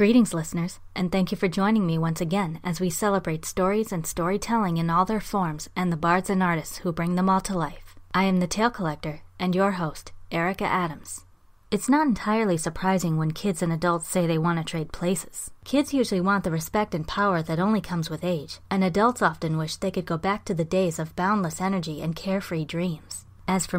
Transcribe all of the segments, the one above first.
Greetings, listeners, and thank you for joining me once again as we celebrate stories and storytelling in all their forms and the bards and artists who bring them all to life. I am the Tale Collector and your host, Erika Adams. It's not entirely surprising when kids and adults say they want to trade places. Kids usually want the respect and power that only comes with age, and adults often wish they could go back to the days of boundless energy and carefree dreams. As for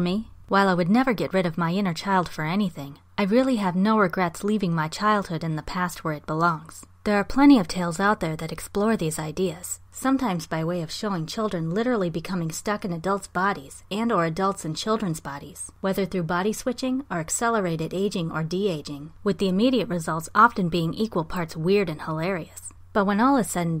me, while I would never get rid of my inner child for anything, I really have no regrets leaving my childhood in the past where it belongs. There are plenty of tales out there that explore these ideas, sometimes by way of showing children literally becoming stuck in adults' bodies and or adults in children's bodies, whether through body switching or accelerated aging or de-aging, with the immediate results often being equal parts weird and hilarious. But when all is said and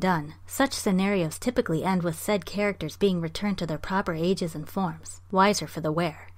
done, such scenarios typically end with said characters being returned to their proper ages and forms, wiser for the wear.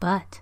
But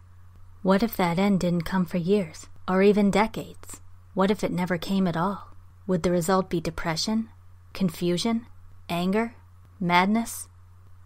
what if that end didn't come for years, or even decades? What if it never came at all? Would the result be depression, confusion, anger, madness,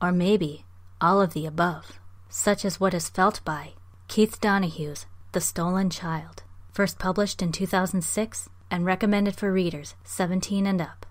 or maybe all of the above, such as what is felt by Keith Donohue's The Stolen Child, first published in 2006 and recommended for readers 17 and up.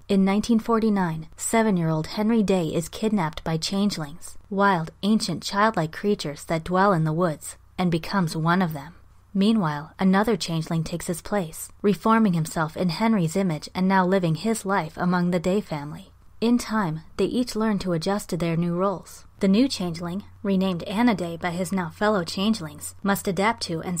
In 1949, seven year old Henry Day is kidnapped by changelings, wild, ancient, childlike creatures that dwell in the woods, and becomes one of them. Meanwhile, another changeling takes his place, reforming himself in Henry's image and now living his life among the Day family. In time, they each learn to adjust to their new roles. The new changeling, renamed Aniday by his now fellow changelings, must adapt to and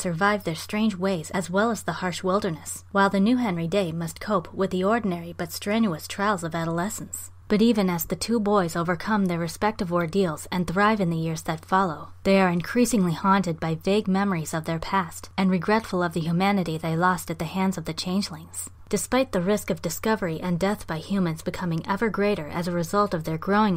survive their strange ways as well as the harsh wilderness, while the new Henry Day must cope with the ordinary but strenuous trials of adolescence. But even as the two boys overcome their respective ordeals and thrive in the years that follow, they are increasingly haunted by vague memories of their past and regretful of the humanity they lost at the hands of the changelings. Despite the risk of discovery and death by humans becoming ever greater as a result of their growing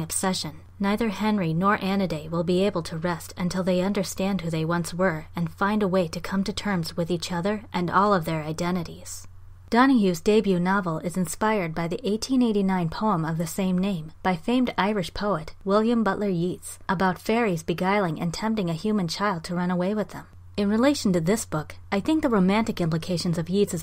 obsession, neither Henry nor Aniday will be able to rest until they understand who they once were and find a way to come to terms with each other and all of their identities. Donohue's debut novel is inspired by the 1889 poem of the same name by famed Irish poet William Butler Yeats about fairies beguiling and tempting a human child to run away with them. In relation to this book, I think the romantic implications of Yeats's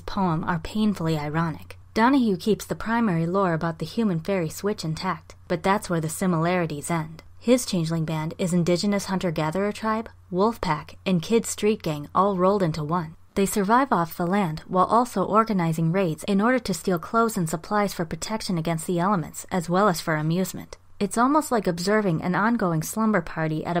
poem are painfully ironic. Donohue keeps the primary lore about the human fairy switch intact, but that's where the similarities end. His changeling band is indigenous hunter-gatherer tribe, wolf pack, and kid street gang all rolled into one. They survive off the land while also organizing raids in order to steal clothes and supplies for protection against the elements, as well as for amusement. It's almost like observing an ongoing slumber party at a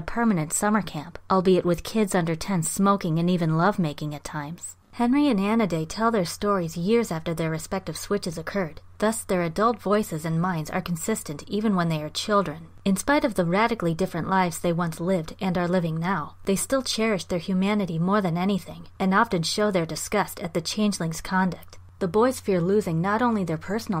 permanent summer camp, albeit with kids under 10 smoking and even lovemaking at times. Henry and Aniday tell their stories years after their respective switches occurred. Thus, their adult voices and minds are consistent even when they are children. In spite of the radically different lives they once lived and are living now, they still cherish their humanity more than anything, and often show their disgust at the changeling's conduct. The boys fear losing not only their personal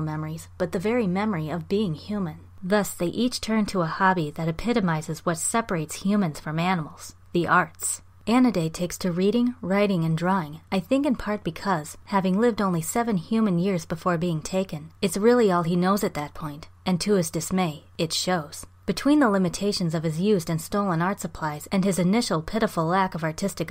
memories, but the very memory of being human. Thus, they each turn to a hobby that epitomizes what separates humans from animals the arts. Aniday takes to reading, writing, and drawing, I think in part because, having lived only seven human years before being taken, it's really all he knows at that point, and to his dismay, it shows. Between the limitations of his used and stolen art supplies and his initial pitiful lack of artistic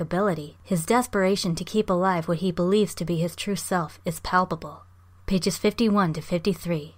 ability, his desperation to keep alive what he believes to be his true self is palpable. Pages 51 to 53.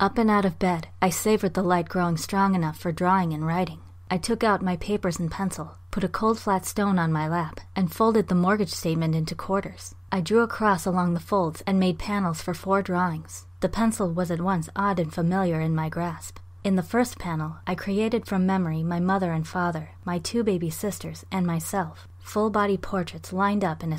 Up and out of bed, I savored the light growing strong enough for drawing and writing. I took out my papers and pencil, put a cold flat stone on my lap, and folded the mortgage statement into quarters. I drew a cross along the folds and made panels for four drawings. The pencil was at once odd and familiar in my grasp. In the first panel, I created from memory my mother and father, my two baby sisters, and myself, full body portraits lined up in a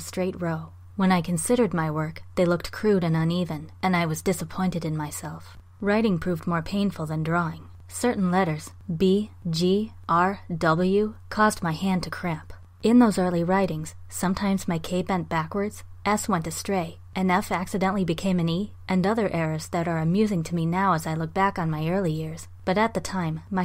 straight row. When I considered my work, they looked crude and uneven, and I was disappointed in myself. Writing proved more painful than drawing. Certain letters, B, G, R, W, caused my hand to cramp. In those early writings, sometimes my K bent backwards, S went astray, an F accidentally became an E, and other errors that are amusing to me now as I look back on my early years, but at the time, my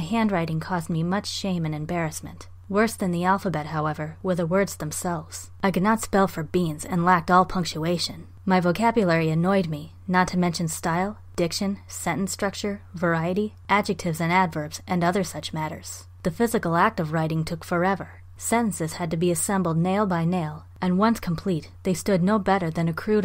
handwriting caused me much shame and embarrassment. Worse than the alphabet, however, were the words themselves. I could not spell for beans and lacked all punctuation. My vocabulary annoyed me, not to mention style, diction, sentence structure, variety, adjectives and adverbs, and other such matters. The physical act of writing took forever. Sentences had to be assembled nail by nail, and once complete, they stood no better than a crude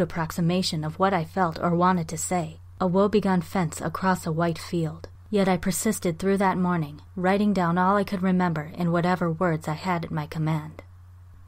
approximation of what I felt or wanted to say, a woebegone fence across a white field. Yet I persisted through that morning, writing down all I could remember in whatever words I had at my command.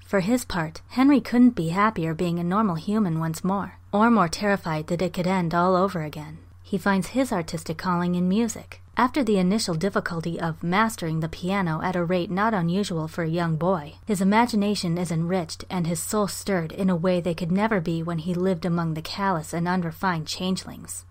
For his part, Henry couldn't be happier being a normal human once more, or more terrified that it could end all over again. He finds his artistic calling in music. After the initial difficulty of mastering the piano at a rate not unusual for a young boy, his imagination is enriched and his soul stirred in a way they could never be when he lived among the callous and unrefined changelings.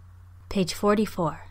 Page 44.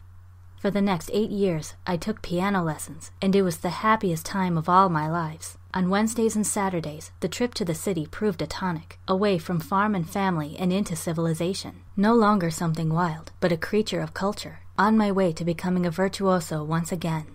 For the next eight years, I took piano lessons, and it was the happiest time of all my lives. On Wednesdays and Saturdays, the trip to the city proved a tonic, away from farm and family and into civilization. No longer something wild, but a creature of culture, on my way to becoming a virtuoso once again.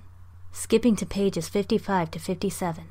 Skipping to pages 55 to 57.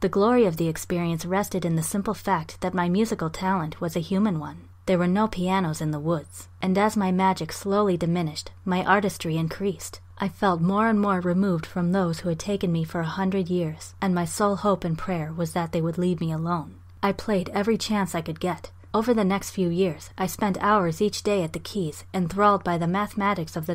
The glory of the experience rested in the simple fact that my musical talent was a human one. There were no pianos in the woods, and as my magic slowly diminished, my artistry increased. I felt more and more removed from those who had taken me for a hundred years, and my sole hope and prayer was that they would leave me alone. I played every chance I could get. Over the next few years, I spent hours each day at the keys, enthralled by the mathematics of the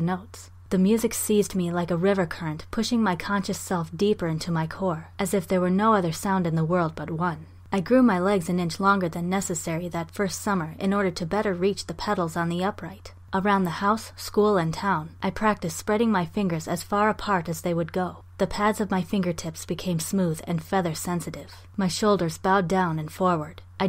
notes. The music seized me like a river current, pushing my conscious self deeper into my core, as if there were no other sound in the world but one. I grew my legs an inch longer than necessary that first summer in order to better reach the pedals on the upright. Around the house, school, and town, I practiced spreading my fingers as far apart as they would go. The pads of my fingertips became smooth and feather sensitive. My shoulders bowed down and forward. I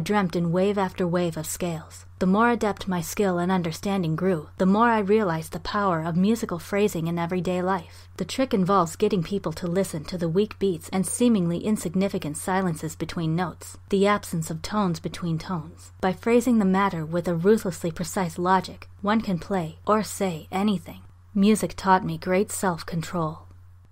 dreamt in wave after wave of scales. The more adept my skill and understanding grew, the more I realized the power of musical phrasing in everyday life. The trick involves getting people to listen to the weak beats and seemingly insignificant silences between notes, the absence of tones between tones. By phrasing the matter with a ruthlessly precise logic, one can play or say anything. Music taught me great self control.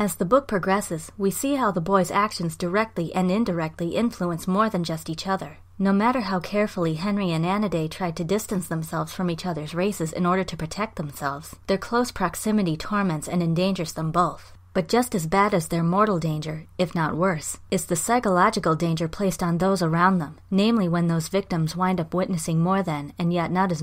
As the book progresses, we see how the boy's actions directly and indirectly influence more than just each other. No matter how carefully Henry and Aniday tried to distance themselves from each other's races in order to protect themselves, their close proximity torments and endangers them both. But just as bad as their mortal danger, if not worse, is the psychological danger placed on those around them, namely when those victims wind up witnessing more than, and yet not as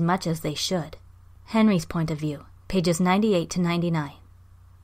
much as they should. Henry's point of view, pages 98 to 99.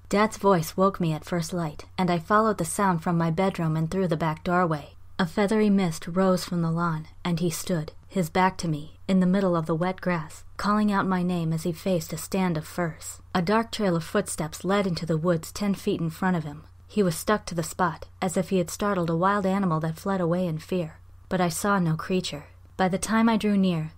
Dad's voice woke me at first light, and I followed the sound from my bedroom and through the back doorway. A feathery mist rose from the lawn, and he stood, his back to me, in the middle of the wet grass, calling out my name as he faced a stand of firs. A dark trail of footsteps led into the woods ten feet in front of him. He was stuck to the spot, as if he had startled a wild animal that fled away in fear. But I saw no creature. By the time I drew near,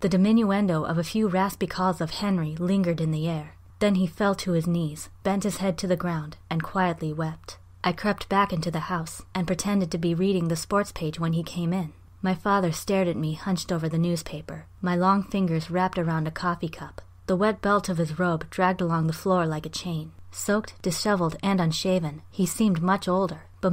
the diminuendo of a few raspy calls of Henry lingered in the air. Then he fell to his knees, bent his head to the ground, and quietly wept. I crept back into the house and pretended to be reading the sports page when he came in. My father stared at me hunched over the newspaper, my long fingers wrapped around a coffee cup. The wet belt of his robe dragged along the floor like a chain. Soaked, disheveled, and unshaven, he seemed much older, but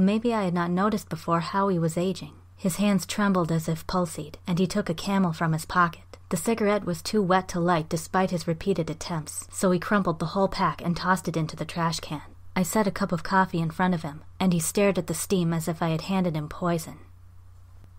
maybe I had not noticed before how he was aging. His hands trembled as if palsied, and he took a camel from his pocket. The cigarette was too wet to light despite his repeated attempts, so he crumpled the whole pack and tossed it into the trash can. I set a cup of coffee in front of him, and he stared at the steam as if I had handed him poison.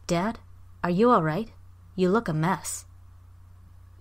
Dad, are you all right? You look a mess.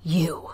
You.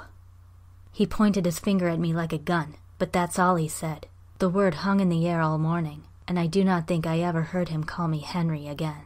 He pointed his finger at me like a gun, but that's all he said. The word hung in the air all morning, and I do not think I ever heard him call me Henry again.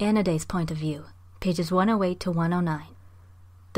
Aniday's point of view, pages 108 to 109.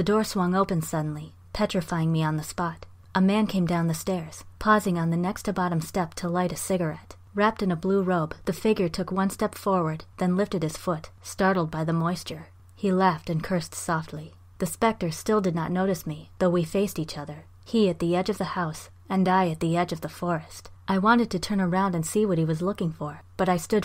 The door swung open suddenly, petrifying me on the spot. A man came down the stairs, pausing on the next to bottom step to light a cigarette. Wrapped in a blue robe, the figure took one step forward, then lifted his foot, startled by the moisture. He laughed and cursed softly. The spectre still did not notice me, though we faced each other, he at the edge of the house, and I at the edge of the forest. I wanted to turn around and see what he was looking for, but I stood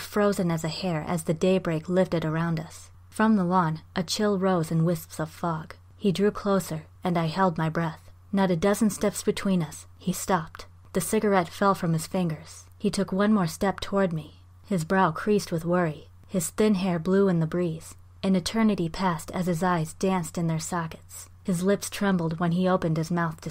frozen as a hare as the daybreak lifted around us. From the lawn, a chill rose in wisps of fog. He drew closer, and I held my breath. Not a dozen steps between us, he stopped. The cigarette fell from his fingers. He took one more step toward me. His brow creased with worry. His thin hair blew in the breeze. An eternity passed as his eyes danced in their sockets. His lips trembled when he opened his mouth to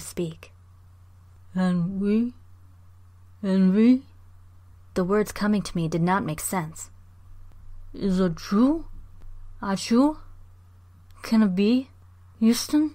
speak. And we? And we? The words coming to me did not make sense. Is it true? Achoo? Can it be? Houston?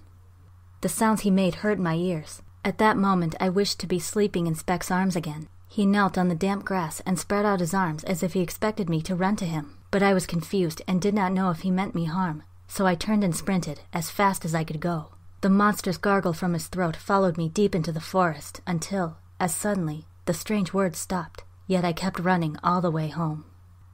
The sounds he made hurt my ears. At that moment, I wished to be sleeping in Speck's arms again. He knelt on the damp grass and spread out his arms as if he expected me to run to him. But I was confused and did not know if he meant me harm, so I turned and sprinted as fast as I could go. The monstrous gargle from his throat followed me deep into the forest until, as suddenly, the strange words stopped, yet I kept running all the way home.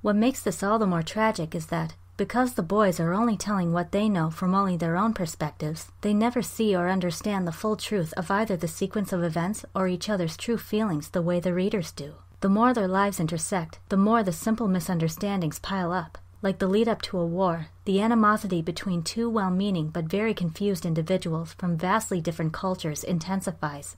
What makes this all the more tragic is that, because the boys are only telling what they know from only their own perspectives, they never see or understand the full truth of either the sequence of events or each other's true feelings the way the readers do. The more their lives intersect, the more the simple misunderstandings pile up. Like the lead up to a war, the animosity between two well meaning but very confused individuals from vastly different cultures intensifies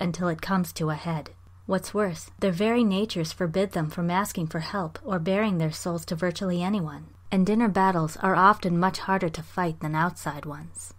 until it comes to a head. What's worse, their very natures forbid them from asking for help or baring their souls to virtually anyone and inner battles are often much harder to fight than outside ones.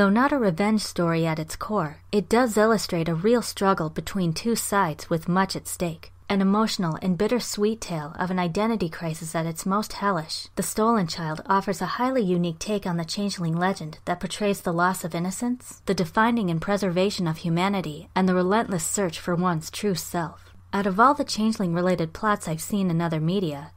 Though not a revenge story at its core, it does illustrate a real struggle between two sides with much at stake. An emotional and bittersweet tale of an identity crisis at its most hellish, The Stolen Child offers a highly unique take on the changeling legend that portrays the loss of innocence, the defining and preservation of humanity, and the relentless search for one's true self. Out of all the changeling related plots I've seen in other media,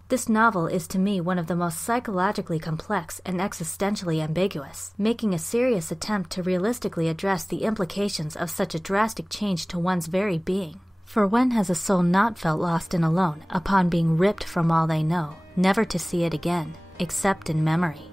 this novel is to me one of the most psychologically complex and existentially ambiguous, making a serious attempt to realistically address the implications of such a drastic change to one's very being. For when has a soul not felt lost and alone upon being ripped from all they know, never to see it again, except in memory?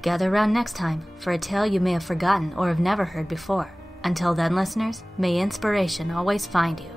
Gather round next time for a tale you may have forgotten or have never heard before. Until then, listeners, may inspiration always find you.